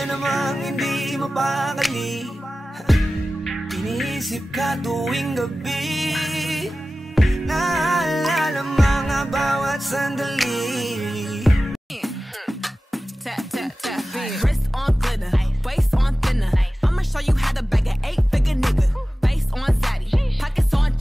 na namang hindi mapakali Iniisip ka tuwing gabi Naalala mga bawat sandali Tap, tap, tap. Wrist on glitter, waist on thinner. I'ma show you how to bag an eight figure nigga. On zaddy, pockets on.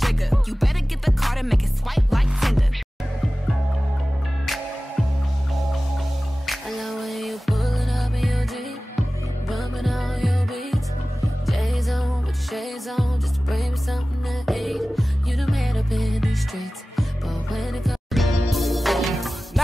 You better get the card and make it swipe like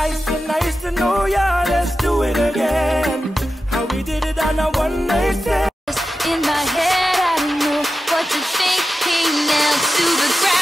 nice, so nice to know ya. Let's do it again. How we did it on a one night stand. In my head, I don't know what you're thinking now. To the ground.